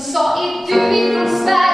Hon sa, är du ifrån Sverige?